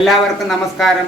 എല്ലാവർക്കും നമസ്കാരം.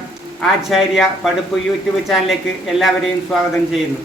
ആചാര്യ പഠിപ്പ് യൂട്യൂബ് ചാനലിലേക്ക് എല്ലാവരെയും സ്വാഗതം ചെയ്യുന്നു.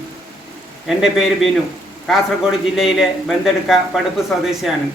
എന്റെ പേര് ബിനു. കാസർഗോഡ് ജില്ലയിലെ ബന്തെടുക്ക പഠിപ്പ് സ്വദേശിയാണ്.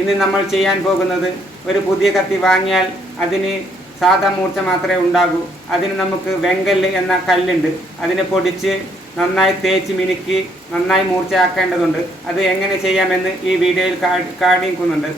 ഇന്ന് നമ്മൾ ചെയ്യാൻ പോകുന്നത് ഒരു പുതിയ കത്തി വാങ്ങിയാൽ അതിന് സാധാ മൂർച്ച മാത്രമേ ഉണ്ടാകൂ. അതിന് നമുക്ക് വെങ്കല്ല് എന്ന കല്ലുണ്ട്. അതിനെ പൊടിച്ച് നന്നായി തേച്ച് മിനുക്കി നന്നായി മൂർച്ചയാക്കേണ്ടതുണ്ട്. അത് എങ്ങനെ ചെയ്യാമെന്ന് ഈ വീഡിയോയിൽ കാണിക്കുന്നുണ്ട്.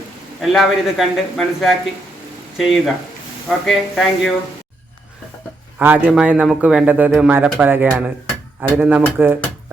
എല്ലാവരും ഇത് കണ്ട് മനസ്സിലാക്കി ചെയ്യുക. ഓക്കെ താങ്ക് യു ആദ്യമായി നമുക്ക് വേണ്ടത് ഒരു മരപ്പലകയാണ്. അതിന് നമുക്ക്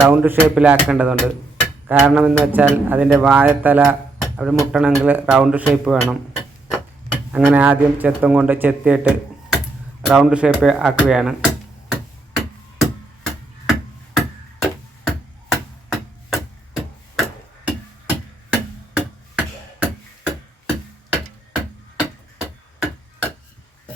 റൗണ്ട് ഷേപ്പിലാക്കേണ്ടതുണ്ട് കാരണം എന്ന് വെച്ചാൽ അതിന്റെ വാഴത്തല അവിടെ മുട്ടണമെങ്കിൽ റൗണ്ട് ഷേപ്പ് വേണം. അങ്ങനെ ആദ്യം ചെത്തും കൊണ്ട് ചെത്തിയിട്ട് റൗണ്ട് ഷേപ്പ് ആക്കുകയാണ്.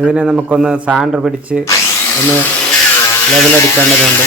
ഇതിനെ നമുക്കൊന്ന് സാൻഡർ പിടിച്ച് ഒന്ന് ലെവലടിക്കേണ്ടതുണ്ട്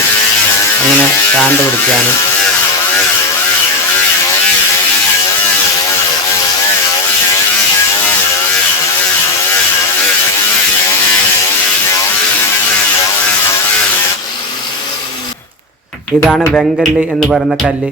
അങ്ങനെ സാൻഡർ പിടിക്കാനും. ഇതാണ് വെങ്കല്ല് എന്ന് പറയുന്ന കല്ല്.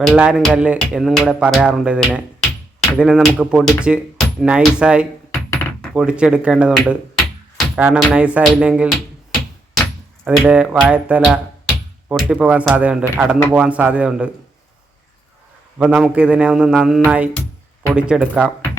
വെള്ളാരം കല്ല് എന്നും കൂടെ പറയാറുണ്ട് ഇതിനെ. ഇതിനെ നമുക്ക് പൊടിച്ച് നൈസായി പൊടിച്ചെടുക്കേണ്ടതുണ്ട്. കാരണം നൈസായില്ലെങ്കിൽ അതിന്റെ വായത്തല പൊട്ടിപ്പോകാൻ സാധ്യതയുണ്ട് അടന്നു പോകാൻ സാധ്യതയുണ്ട്. അപ്പോൾ നമുക്കിതിനെ ഒന്ന് നന്നായി പൊടിച്ചെടുക്കാം.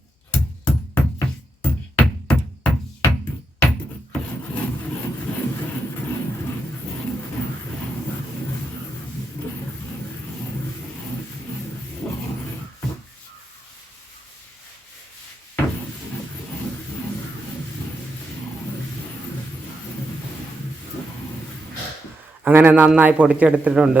അങ്ങനെ നന്നായി പൊടിച്ചെടുത്തിട്ടുണ്ട്.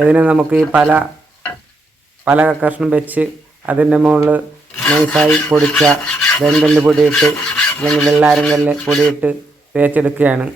ഇതിന് നമുക്ക് ഈ പല പല കഷ്ണം വെച്ച് അതിന്റെ മുകളിൽ നൈസായി പൊടിച്ച വെങ്കല്ല് പൊടിയിട്ട് അല്ലെങ്കിൽ വെള്ളാരം കല്ല് പൊടിയിട്ട് തേച്ചെടുക്കുകയാണ്.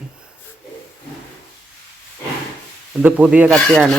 ഇത് പുതിയ കത്തിയാണ്.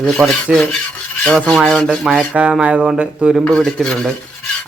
ഇത് കുറച്ച് ദിവസമായതുകൊണ്ട് മഴക്കാലമായതുകൊണ്ട് തുരുമ്പ് പിടിച്ചിട്ടുണ്ട്.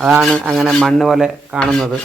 അതാണ് അങ്ങനെ മണ്ണ് പോലെ കാണുന്നത്.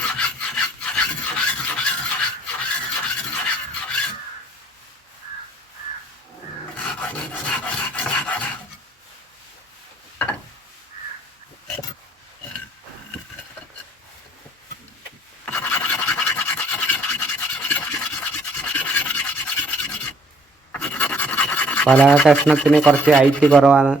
പല കഷ്ണത്തിന് കുറച്ച് ഐറ്റ് കുറവാണ്.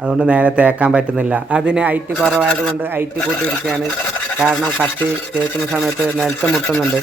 അതുകൊണ്ട് നേരെ തേക്കാൻ പറ്റുന്നില്ല. അതിന് ഐറ്റ് കുറവായതുകൊണ്ട് ഐറ്റ് കൂട്ടിയിരിക്കുകയാണ്. കാരണം കത്തി തേക്കുന്ന സമയത്ത് നിലത്ത് മുട്ടുന്നുണ്ട്.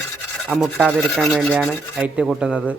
ആ മുട്ടാതിരിക്കാൻ വേണ്ടിയാണ് ഐറ്റ് കൂട്ടുന്നത്.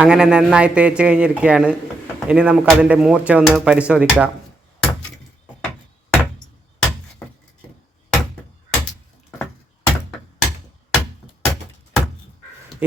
അങ്ങനെ നന്നായി തേച്ച് കഴിഞ്ഞിരിക്കുകയാണ്. ഇനി നമുക്കതിന്റെ മൂർച്ച ഒന്ന് പരിശോധിക്കാം.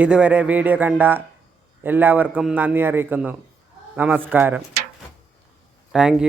ഇതുവരെ വീഡിയോ കണ്ട എല്ലാവർക്കും നന്ദി അറിയിക്കുന്നു. നമസ്കാരം. താങ്ക്